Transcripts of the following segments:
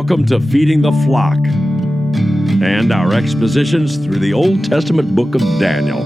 Welcome to Feeding the Flock and our expositions through the Old Testament book of Daniel.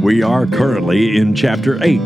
We are currently in chapter 8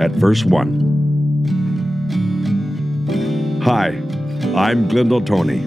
at verse 1. Hi, I'm Glendale Tony.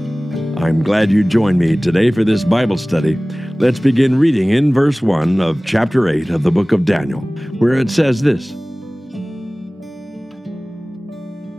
I'm glad you joined me today for this Bible study. Let's begin reading in verse 1 of chapter 8 of the book of Daniel, where it says this.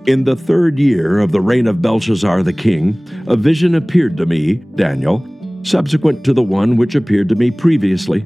In the third year of the reign of Belshazzar the king, a vision appeared to me, Daniel, subsequent to the one which appeared to me previously.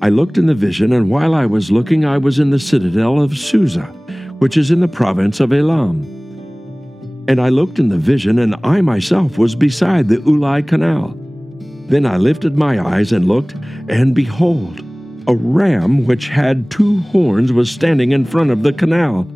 I looked in the vision, and while I was looking, I was in the citadel of Susa, which is in the province of Elam. And I looked in the vision, and I myself was beside the Ulai canal. Then I lifted my eyes and looked, and behold, a ram which had two horns was standing in front of the canal.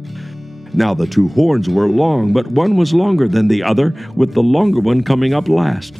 Now the two horns were long, but one was longer than the other, with the longer one coming up last.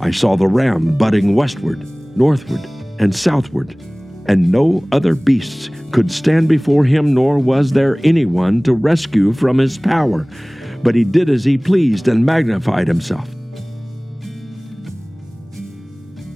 I saw the ram butting westward, northward, and southward, and no other beasts could stand before him, nor was there anyone to rescue from his power. But he did as he pleased and magnified himself.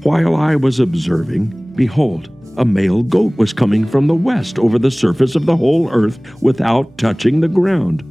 While I was observing, behold, a male goat was coming from the west over the surface of the whole earth without touching the ground.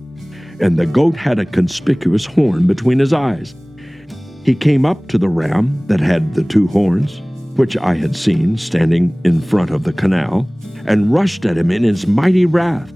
And the goat had a conspicuous horn between his eyes. He came up to the ram that had the two horns, which I had seen standing in front of the canal, and rushed at him in his mighty wrath.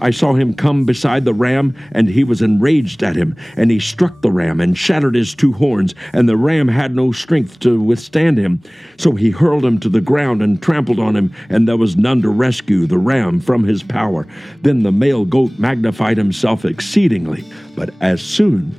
I saw him come beside the ram, and he was enraged at him. And he struck the ram and shattered his two horns, and the ram had no strength to withstand him. So he hurled him to the ground and trampled on him, and there was none to rescue the ram from his power. Then the male goat magnified himself exceedingly. But as soon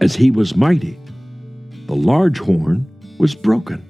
as he was mighty, the large horn was broken.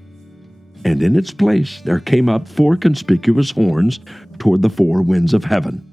And in its place there came up four conspicuous horns toward the four winds of heaven.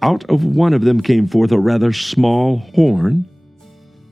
Out of one of them came forth a rather small horn,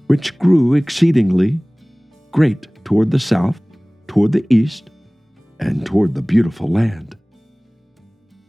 which grew exceedingly great toward the south, toward the east, and toward the beautiful land.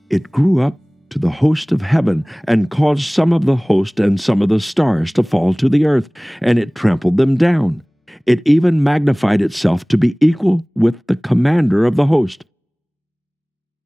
It grew up to the host of heaven, and caused some of the host and some of the stars to fall to the earth, and it trampled them down. It even magnified itself to be equal with the commander of the host.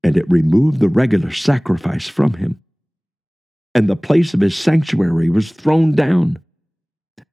And it removed the regular sacrifice from him and the place of his sanctuary was thrown down.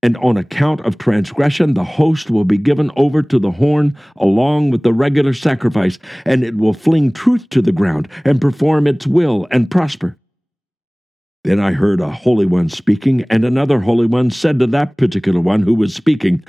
And on account of transgression, the host will be given over to the horn along with the regular sacrifice, and it will fling truth to the ground and perform its will and prosper. Then I heard a holy one speaking, and another holy one said to that particular one who was speaking,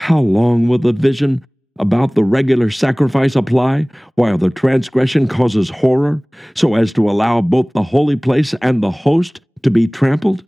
How long will the vision about the regular sacrifice apply, while the transgression causes horror, so as to allow both the holy place and the host to be trampled?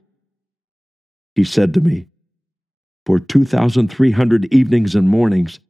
He said to me, For 2,300 evenings and mornings,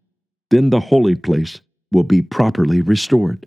then the holy place will be properly restored.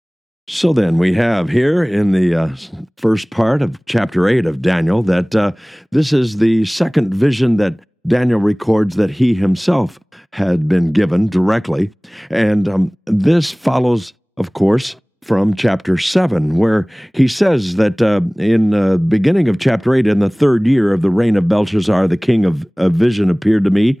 So then, we have here in the uh, first part of chapter 8 of Daniel that uh, this is the second vision that Daniel records that he himself had been given directly. And um, this follows, of course, from chapter 7, where he says that uh, in the uh, beginning of chapter 8, in the third year of the reign of Belshazzar, the king of, a vision appeared to me,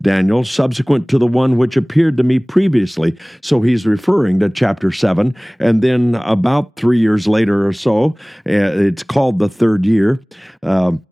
Daniel, subsequent to the one which appeared to me previously. So he's referring to chapter 7. And then about three years later or so, uh, it's called the third year. Um,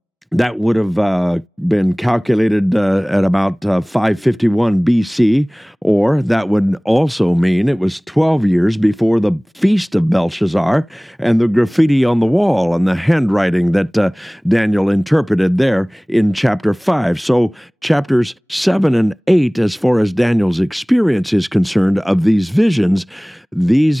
that would have uh, been calculated uh, at about uh, 551 BC, or that would also mean it was 12 years before the feast of Belshazzar and the graffiti on the wall and the handwriting that uh, Daniel interpreted there in chapter 5. So, chapters 7 and 8, as far as Daniel's experience is concerned of these visions, these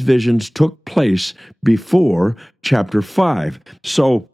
visions took place before chapter 5. So,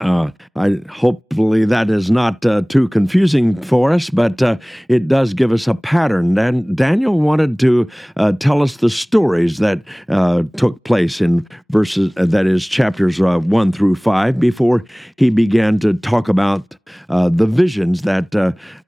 uh, I hopefully that is not uh, too confusing for us, but uh, it does give us a pattern. Dan- Daniel wanted to uh, tell us the stories that uh, took place in verses uh, that is chapters one through five before he began to talk about the visions that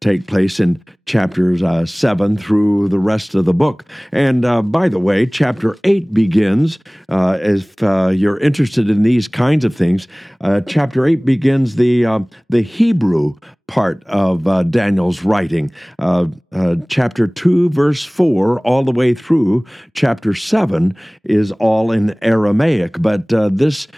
take place in chapters uh, 7 through the rest of the book. And uh, by the way, chapter 8 begins, uh, if uh, you're interested in these kinds of things, uh, chapter 8 begins the, uh, the Hebrew part of Daniel's writing. Chapter 2, verse 4, all the way through chapter 7 is all in Aramaic, but this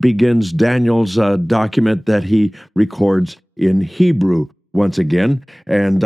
begins Daniel's document that he records in Hebrew once again. And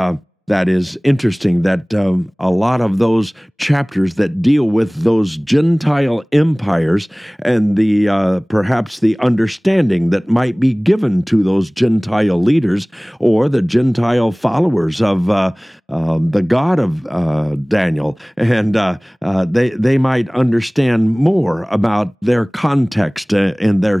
that is interesting that um, a lot of those chapters that deal with those Gentile empires and the uh, perhaps the understanding that might be given to those Gentile leaders or the Gentile followers of uh, um, the God of uh, Daniel, and uh, uh, they they might understand more about their context uh, and their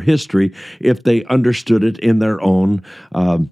history if they understood it in their own. Um,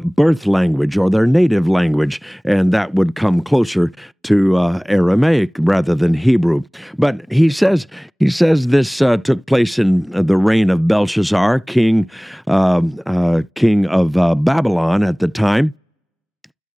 birth language or their native language, and that would come closer to uh, Aramaic rather than Hebrew. But he says he says this uh, took place in the reign of Belshazzar, king um, uh, king of uh, Babylon at the time.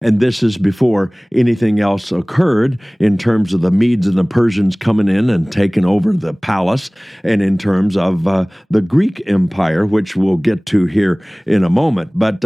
And this is before anything else occurred in terms of the Medes and the Persians coming in and taking over the palace, and in terms of uh, the Greek Empire, which we'll get to here in a moment. But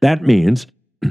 that means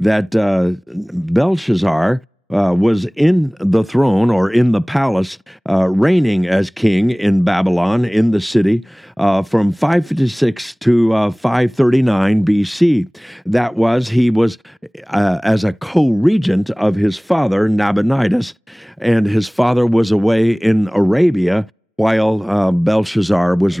that uh, Belshazzar uh, was in the throne or in the palace, uh, reigning as king in Babylon in the city uh, from 556 to uh, 539 BC. That was, he was uh, as a co regent of his father, Nabonidus, and his father was away in Arabia while Belshazzar was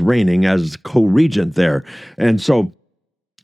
reigning as co regent there. And so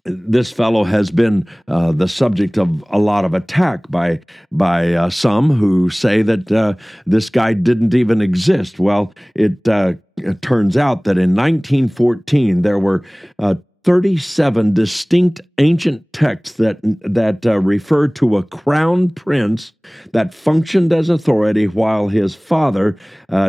this fellow has been uh, the subject of a lot of attack by by uh, some who say that uh, this guy didn't even exist. Well, it, uh, it turns out that in 1914 there were uh, 37 distinct ancient texts that that uh, refer to a crown prince that functioned as authority while his father uh,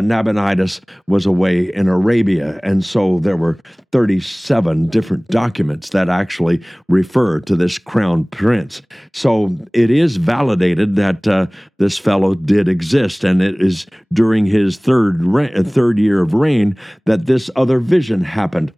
Nabonidus was away in Arabia. And so there were 37 different documents that actually refer to this crown prince. So it is validated that uh, this fellow did exist. And it is during his third re- third year of reign that this other vision happened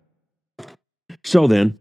so then,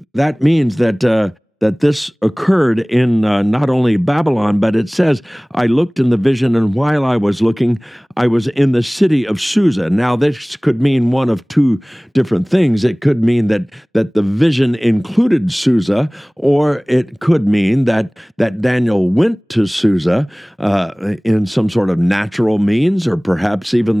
that means that uh, that this occurred in uh, not only Babylon, but it says, I looked in the vision, and while I was looking, I was in the city of Susa. Now, this could mean one of two different things. It could mean that that the vision included Susa, or it could mean that that Daniel went to Susa uh, in some sort of natural means, or perhaps even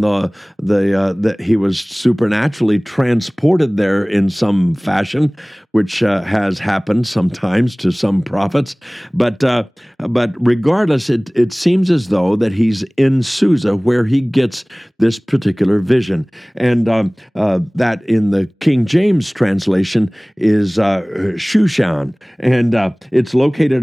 the the uh, that he was supernaturally transported there in some fashion, which uh, has happened sometimes to some prophets. But uh, but regardless, it it seems as though that he's in Susa where he gets this particular vision. And um, uh, that in the King James translation is uh, Shushan. And uh, it's located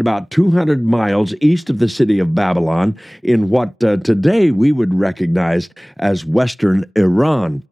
about 200 miles east of the city of Babylon in what uh, today we would recognize as Western Iran.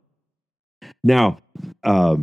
Now, uh,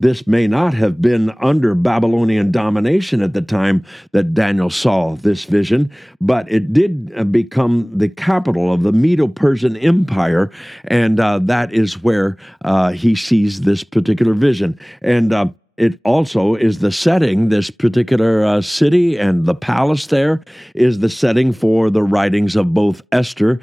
this may not have been under Babylonian domination at the time that Daniel saw this vision, but it did uh, become the capital of the Medo Persian Empire, and uh, that is where uh, he sees this particular vision. And uh, it also is the setting, this particular uh, city and the palace there is the setting for the writings of both Esther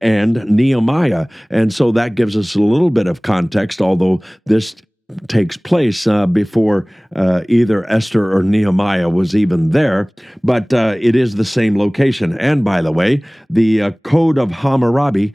and Nehemiah. And so that gives us a little bit of context, although this takes place uh, before uh, either Esther or Nehemiah was even there, but uh, it is the same location. And by the way, the uh, Code of Hammurabi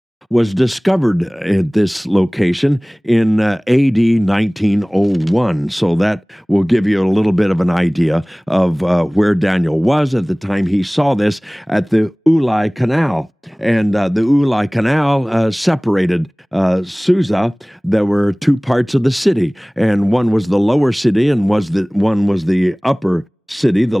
was discovered at this location in uh, AD 1901. So that will give you a little bit of an idea of uh, where Daniel was at the time he saw this at the Ulai Canal. And uh, the Ulai Canal uh, separated uh, Susa. There were two parts of the city, and one was the lower city, and was the one was the upper city. The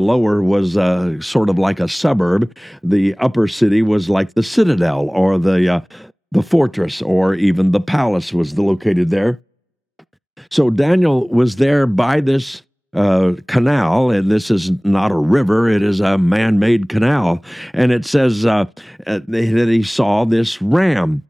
lower was uh, sort of like a suburb. The upper city was like the citadel or the uh, the fortress or even the palace was located there. So Daniel was there by this uh, canal, and this is not a river, it is a man made canal. And it says uh, that he saw this ram.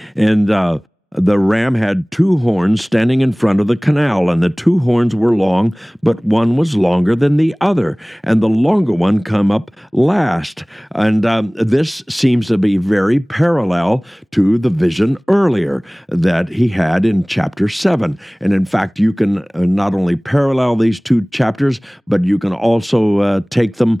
And uh, the ram had two horns standing in front of the canal, and the two horns were long, but one was longer than the other, and the longer one come up last. And um, this seems to be very parallel to the vision earlier that he had in chapter 7. And in fact, you can uh, not only parallel these two chapters, but you can also uh, take them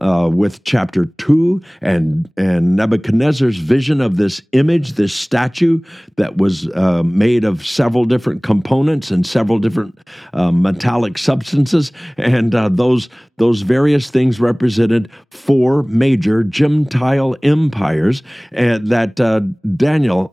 uh, with chapter 2 and, and Nebuchadnezzar's vision of this image, this statue that was uh, made of several different components and several different uh, metallic substances, and uh, those those various things represented four major Gentile empires uh, that uh, Daniel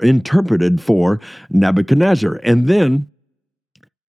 interpreted for Nebuchadnezzar, and then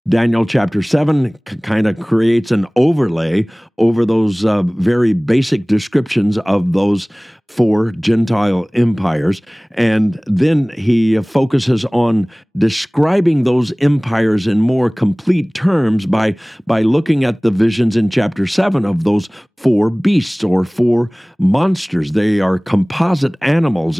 Daniel chapter 7 c- kind of creates an overlay over those uh, very basic descriptions of those four Gentile empires. And then he focuses on describing those empires in more complete terms by, by looking at the visions in chapter 7 of those four beasts or four monsters. They are composite animals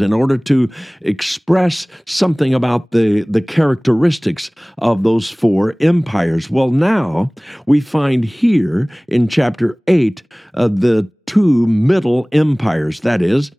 in order to express something about the, the characteristics of those four empires. Well, now we find here in chapter 8 uh, the two middle empires. That is,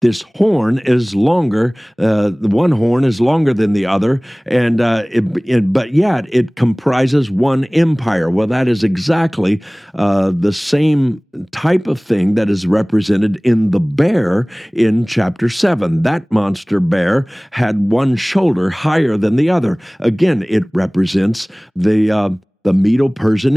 this horn is longer. Uh, the one horn is longer than the other, and uh, it, it, but yet it comprises one empire. Well, that is exactly uh, the same type of thing that is represented in the bear in chapter seven. That monster bear had one shoulder higher than the other. Again, it represents the uh, the Medo Persian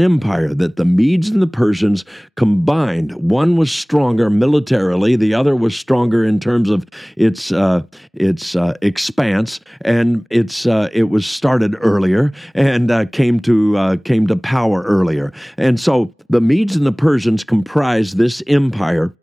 Empire, that the Medes and the Persians combined. One was stronger militarily, the other was stronger in terms of its uh, its uh, expanse, and it's uh, it was started earlier and uh, came to uh, came to power earlier. And so the Medes and the Persians comprised this empire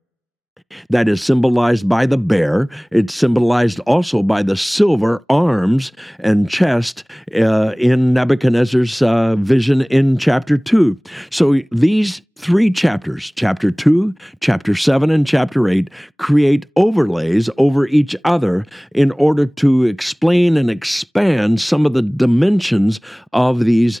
that is symbolized by the bear. It's symbolized also by the silver arms and chest uh, in Nebuchadnezzar's uh, vision in chapter 2. So these three chapters, chapter 2, chapter 7, and chapter 8, create overlays over each other in order to explain and expand some of the dimensions of these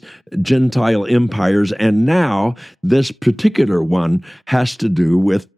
Gentile empires. And now, this particular one has to do with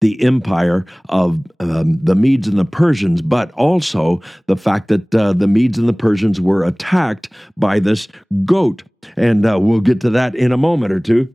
the empire of um, the Medes and the Persians, but also the fact that uh, the Medes and the Persians were attacked by this goat. And uh, we'll get to that in a moment or two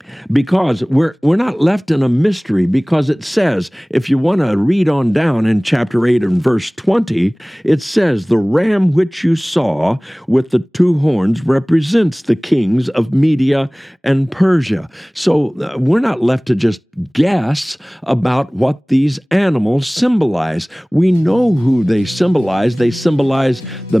because we're we're not left in a mystery because it says if you want to read on down in chapter 8 and verse 20 it says the ram which you saw with the two horns represents the kings of Media and Persia. So uh, we're not left to just guess about what these animals symbolize. We know who they symbolize. They symbolize the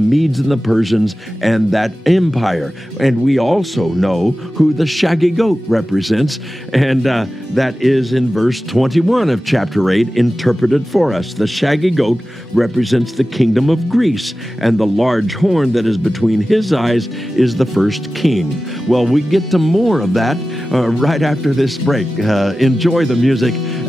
Medes and the Persians and that empire. And we also know who the shaggy goat represents represents, and uh, that is in verse 21 of chapter 8, interpreted for us. The shaggy goat represents the kingdom of Greece, and the large horn that is between his eyes is the first king. Well, we get to more of that uh, right after this break. Uh, enjoy the music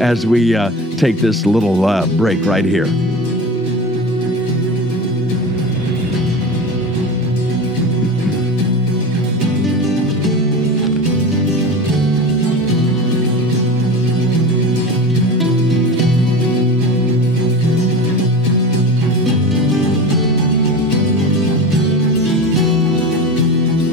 as we uh, take this little uh, break right here.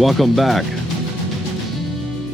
Welcome back.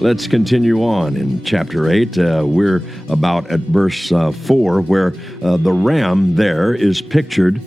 Let's continue on in chapter 8. Uh, we're about at verse uh, 4, where uh, the ram there is pictured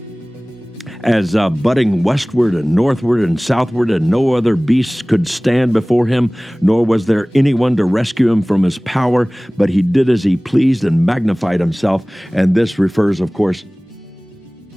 as uh, butting westward and northward and southward, and no other beast could stand before him, nor was there anyone to rescue him from his power, but he did as he pleased and magnified himself. And this refers, of course,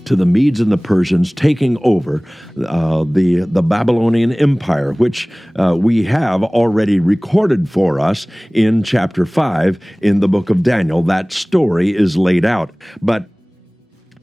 to the Medes and the Persians taking over uh, the the Babylonian Empire, which uh, we have already recorded for us in chapter five in the book of Daniel. That story is laid out, but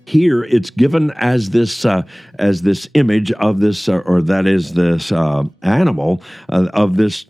here it's given as this uh, as this image of this uh, or that is this uh, animal uh, of this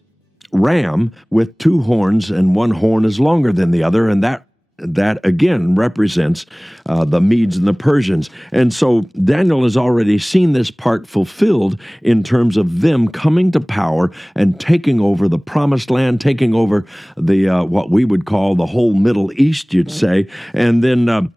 ram with two horns and one horn is longer than the other and that that again represents uh, the Medes and the Persians. And so Daniel has already seen this part fulfilled in terms of them coming to power and taking over the promised land, taking over the uh, what we would call the whole Middle East, you'd say. And then uh,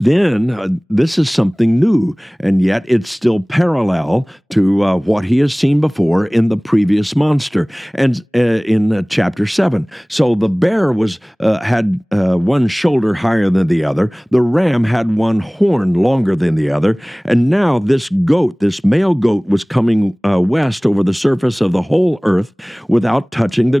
then uh, this is something new, and yet it's still parallel to uh, what he has seen before in the previous monster and uh, in uh, chapter seven. So the bear was uh, had uh, one shoulder higher than the other. The ram had one horn longer than the other, and now this goat, this male goat, was coming west over the surface of the whole earth without touching the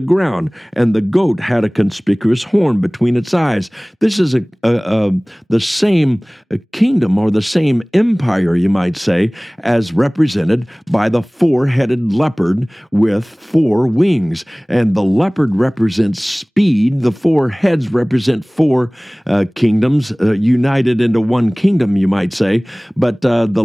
ground, and the goat had a conspicuous horn between its eyes. This is a, a, a the same same uh, kingdom or the same empire, you might say, as represented by the four headed leopard with four wings. And the leopard represents speed, the four heads represent four uh, kingdoms uh, united into one kingdom, you might say. But uh, the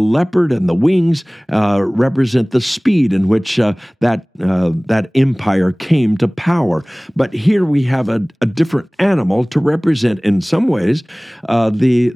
leopard and the wings uh, represent the speed in which uh, that, that empire came to power. But here we have a, a different animal to represent, in some ways, the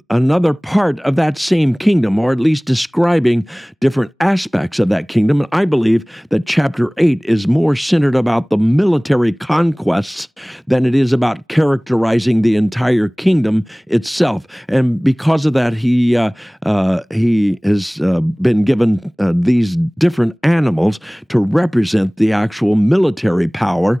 another part of that same kingdom, or at least describing different aspects of that kingdom. And I believe that chapter 8 is more centered about the military conquests than it is about characterizing the entire kingdom itself. And because of that, he, uh, uh, he has uh, been given uh, these different animals to represent the actual military power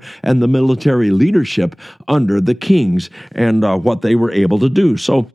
and the military leadership under the kings and uh, what they were able to do. So,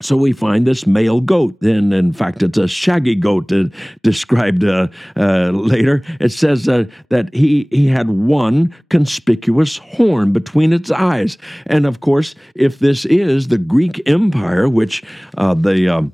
so we find this male goat, and in fact, it's a shaggy goat uh, described uh, uh, later. It says uh, that he he had one conspicuous horn between its eyes, and of course, if this is the Greek Empire, which uh, the um,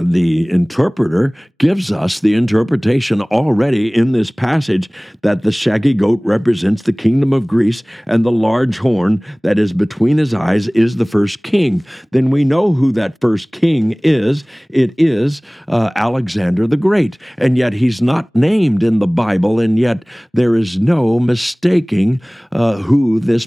the interpreter gives us the interpretation already in this passage that the shaggy goat represents the kingdom of Greece and the large horn that is between his eyes is the first king. Then we know who that first king is. It is uh, Alexander the Great. And yet he's not named in the Bible, and yet there is no mistaking uh, who this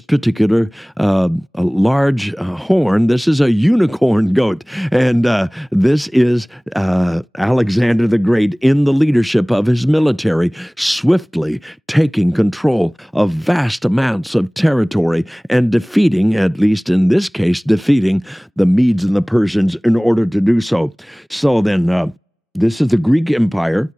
particular uh, large uh, horn, this is a unicorn goat. And uh, this is uh, Alexander the Great in the leadership of his military, swiftly taking control of vast amounts of territory and defeating, at least in this case, defeating the Medes and the Persians in order to do so. So then, uh, this is the Greek Empire.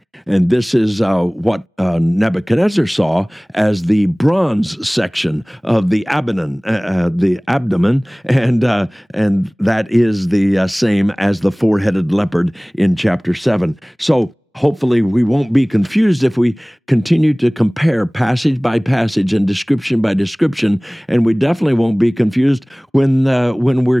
And this is uh, what uh, Nebuchadnezzar saw as the bronze section of the abdomen, uh, uh the abdomen, and uh, and that is the uh, same as the four-headed leopard in chapter seven. So hopefully we won't be confused if we continue to compare passage by passage and description by description and we definitely won't be confused when uh, when we're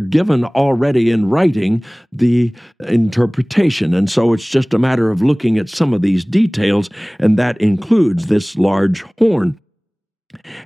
given already in writing the interpretation. And so it's just a matter of looking at some of these details and that includes this large horn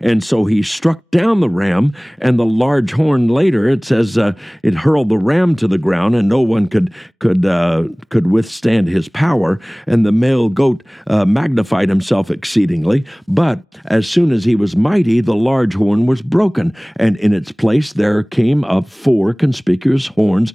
and so he struck down the ram, and the large horn later, it says, uh, it hurled the ram to the ground, and no one could could uh, could withstand his power. And the male goat uh, magnified himself exceedingly. But as soon as he was mighty, the large horn was broken, and in its place there came up four conspicuous horns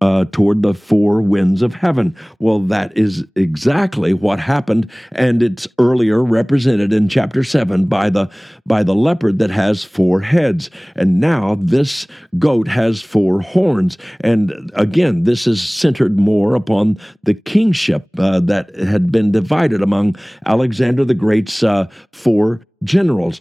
uh, toward the four winds of heaven. Well, that is exactly what happened, and it's earlier represented in chapter seven by the by the leopard that has four heads, and now this goat has four horns. And again, this is centered more upon the kingship uh, that had been divided among Alexander the Great's uh, four generals.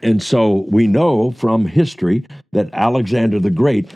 And so we know from history that Alexander the Great.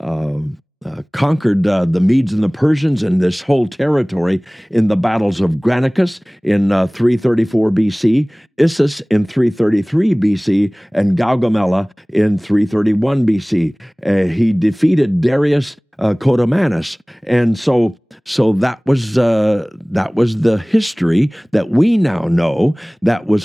Um, uh, conquered uh, the Medes and the Persians and this whole territory in the battles of Granicus in uh, 334 BC, Issus in 333 BC, and Gaugamela in 331 BC. Uh, he defeated Darius uh, Codomanus, and so so that was uh, that was the history that we now know that was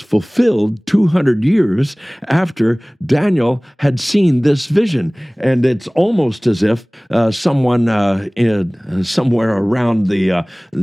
fulfilled 200 years after Daniel had seen this vision, and it's almost as if uh, someone uh, in, somewhere around the uh,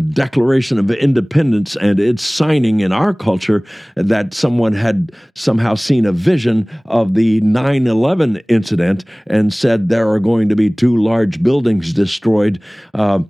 Declaration of Independence and its signing in our culture that someone had somehow seen a vision of the 9/11 incident and said there are going to be two large buildings destroyed uh,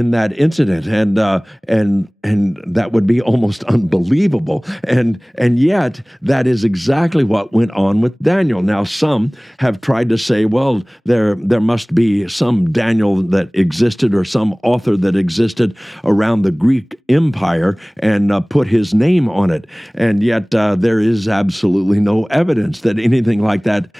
in that incident, and uh, and and that would be almost unbelievable. And and yet that is exactly what went on with Daniel. Now some have tried to say, well, there there must be some Daniel that existed or some author that existed around the Greek Empire and uh, put his name on it. And yet uh, there is absolutely no evidence that anything like that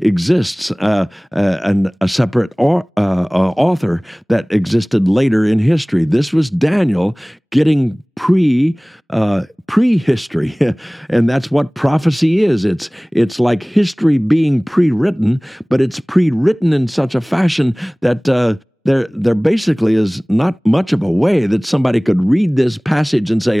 exists. Uh, uh and a separate or, uh, uh, author that existed later in history. This was Daniel getting pre uh, prehistory, and that's what prophecy is. It's it's like history being pre-written, but it's pre-written in such a fashion that uh, there there basically is not much of a way that somebody could read this passage and say,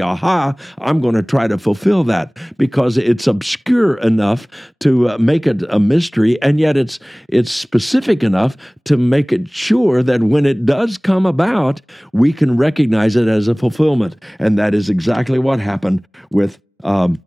"Aha, I'm going to try to fulfill that," because it's obscure enough to uh, make it a mystery, and yet it's it's specific enough to make it sure that when it does come about, we can recognize it as a fulfillment, and that is exactly what happened with um,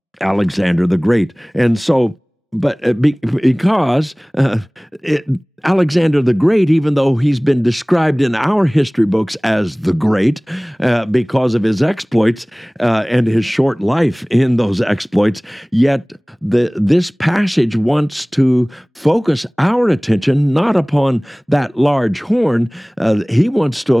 Alexander the Great, and so but uh, because uh, it, Alexander the Great, even though he's been described in our history books as the Great uh, because of his exploits uh, and his short life in those exploits, yet the, this passage wants to focus our attention not upon that large horn. Uh, he wants to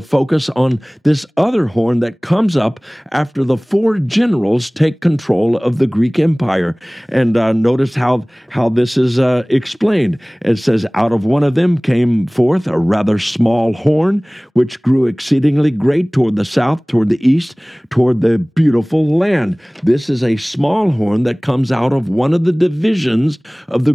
focus on this other horn that comes up after the four generals take control of the Greek Empire. And uh, notice how, how this is uh, explained. It says, out of one of them came forth a rather small horn, which grew exceedingly great toward the south, toward the east, toward the beautiful land. This is a small horn that comes out of one of the divisions of the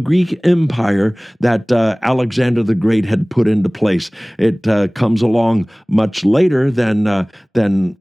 Greek Empire that uh, Alexander the Great had put into place. It uh, comes along much later than uh, than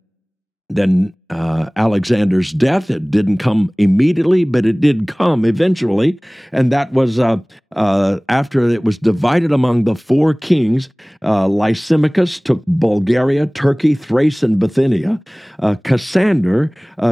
than uh, Alexander's death. It didn't come immediately, but it did come eventually. And that was uh, uh, after it was divided among the four kings. Uh, Lysimachus took Bulgaria, Turkey, Thrace, and Bithynia. Uh, Cassander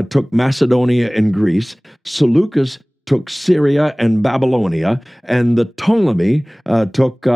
took Macedonia and Greece. Seleucus took Syria and Babylonia. And the Ptolemy took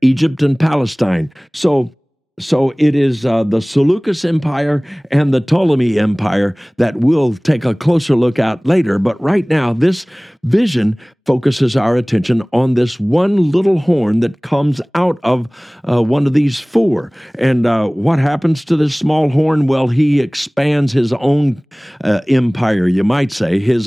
Egypt and Palestine. So so it is uh, the Seleucus Empire and the Ptolemy Empire that we'll take a closer look at later. But right now, this vision focuses our attention on this one little horn that comes out of uh, one of these four. And uh, what happens to this small horn? Well, he expands his own uh, empire, you might say, his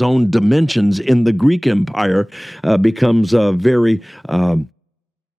own dimensions in the Greek Empire uh, becomes very. Um,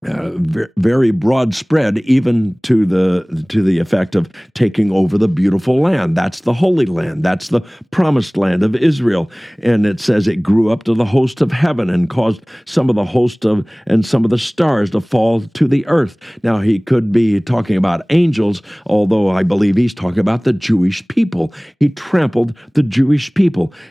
uh, very broad spread, even to the to the effect of taking over the beautiful land. That's the Holy Land. That's the promised land of Israel. And it says it grew up to the host of heaven and caused some of the host of and some of the stars to fall to the earth. Now he could be talking about angels, although I believe he's talking about the Jewish people. He trampled the Jewish people.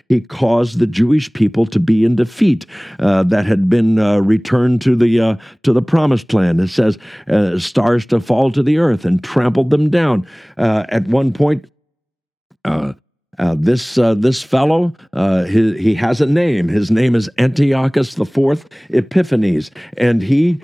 He caused the Jewish people to be in defeat uh, that had been uh, returned to the uh, to the promised promised land. It says uh, stars to fall to the earth and trampled them down. Uh, at one point, uh, uh, this uh, this fellow, uh, he, he has a name. His name is Antiochus the Fourth Epiphanes, and he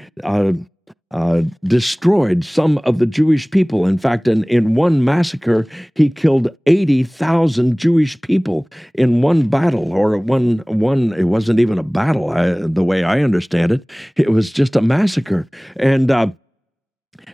uh, destroyed some of the Jewish people. In fact, in, in one massacre, he killed 80,000 Jewish people in one battle, or one, one it wasn't even a battle, I, the way I understand it. It was just a massacre. And uh,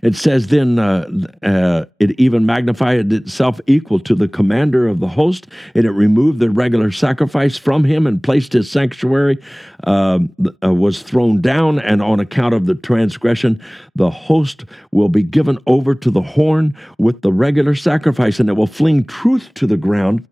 It says then uh, uh, it even magnified itself equal to the commander of the host, and it removed the regular sacrifice from him and placed his sanctuary um, uh, was thrown down. And on account of the transgression, the host will be given over to the horn with the regular sacrifice, and it will fling truth to the ground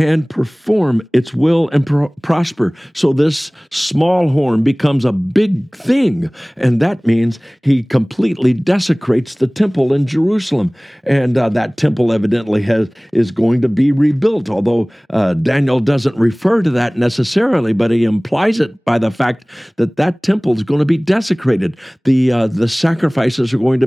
and perform its will and pro- prosper. So this small horn becomes a big thing, and that means he completely desecrates the temple in Jerusalem. And uh, that temple evidently has is going to be rebuilt, although uh, Daniel doesn't refer to that necessarily, but he implies it by the fact that that temple is going to be desecrated. The uh, the sacrifices are going to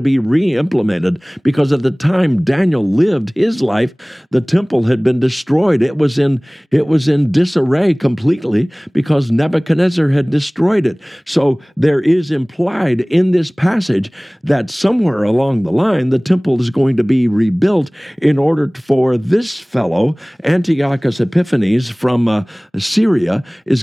be re-implemented because at the time Daniel lived his life, the temple had been destroyed. It it was in it was in disarray completely because Nebuchadnezzar had destroyed it. So there is implied in this passage that somewhere along the line the temple is going to be rebuilt in order for this fellow Antiochus Epiphanes from uh, Syria is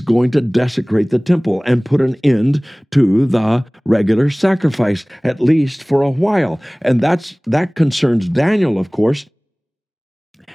going to desecrate the temple and put an end to the regular sacrifice at least for a while. And that's that concerns Daniel of course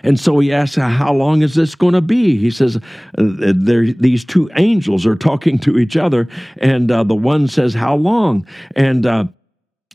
and so he asks, How long is this going to be? He says, uh, These two angels are talking to each other, and uh, the one says, How long? And uh,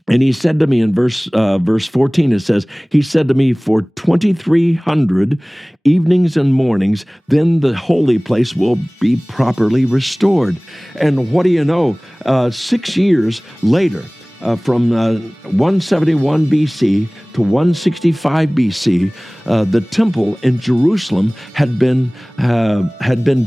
and he said to me in verse uh, verse 14, it says, He said to me, For 2,300 evenings and mornings, then the holy place will be properly restored. And what do you know? Uh, six years later, uh, from uh, 171 BC to 165 BC, uh, the temple in Jerusalem had been uh, had been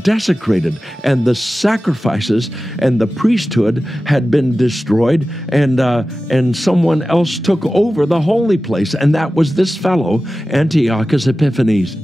desecrated, and the sacrifices and the priesthood had been destroyed, and uh, and someone else took over the holy place, and that was this fellow Antiochus Epiphanes.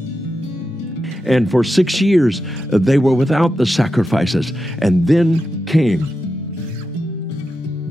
And for six years, they were without the sacrifices. And then came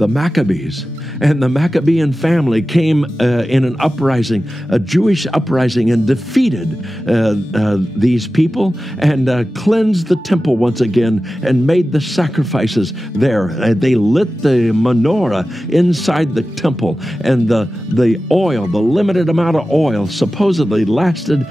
the Maccabees. And the Maccabean family came uh, in an uprising, a Jewish uprising, and defeated uh, uh, these people and uh, cleansed the temple once again and made the sacrifices there. Uh, they lit the menorah inside the temple, and the, the oil, the limited amount of oil, supposedly lasted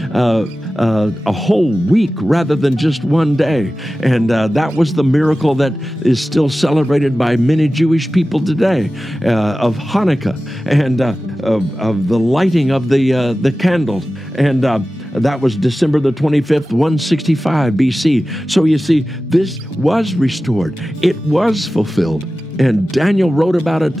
uh, a whole week rather than just one day. And uh, that was the miracle that is still celebrated by many Jewish people today uh, of Hanukkah and uh, of, of, the lighting of the, uh, the candles. And uh, that was December the 25th, 165 BC. So you see, this was restored, it was fulfilled. And Daniel wrote about it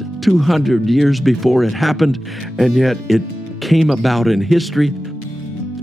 200 years before it happened, and yet it came about in history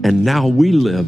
and now we live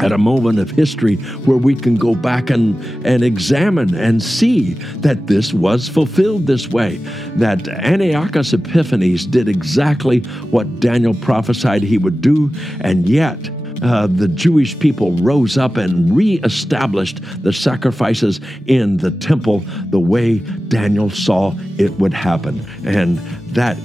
at a moment of history where we can go back and, and examine and see that this was fulfilled this way. That Antiochus Epiphanes did exactly what Daniel prophesied he would do, and yet uh, the Jewish people rose up and reestablished the sacrifices in the temple the way Daniel saw it would happen. And that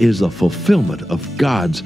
is a fulfillment of God's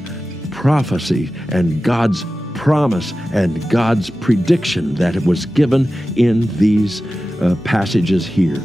prophecy and God's promise and God's prediction that it was given in these uh, passages here.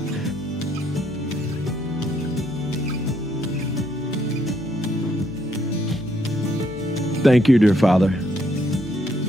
Thank you, dear Father,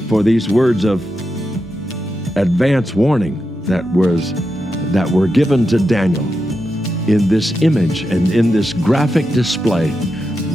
for these words of advance warning that was that were given to Daniel in this image and in this graphic display.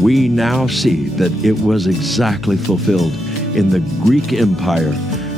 We now see that it was exactly fulfilled in the Greek Empire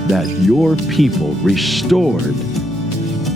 that your people restored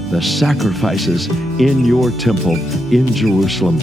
the sacrifices in your temple in Jerusalem.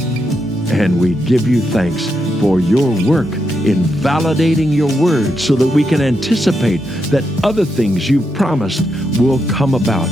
And we give you thanks for your work in validating your word so that we can anticipate that other things you've promised will come about.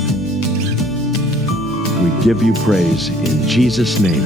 We give you praise in Jesus' name.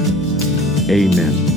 Amen.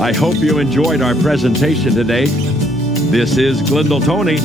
I hope you enjoyed our presentation today. This is Glendale Tony.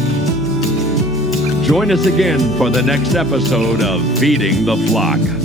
Join us again for the next episode of Feeding the Flock.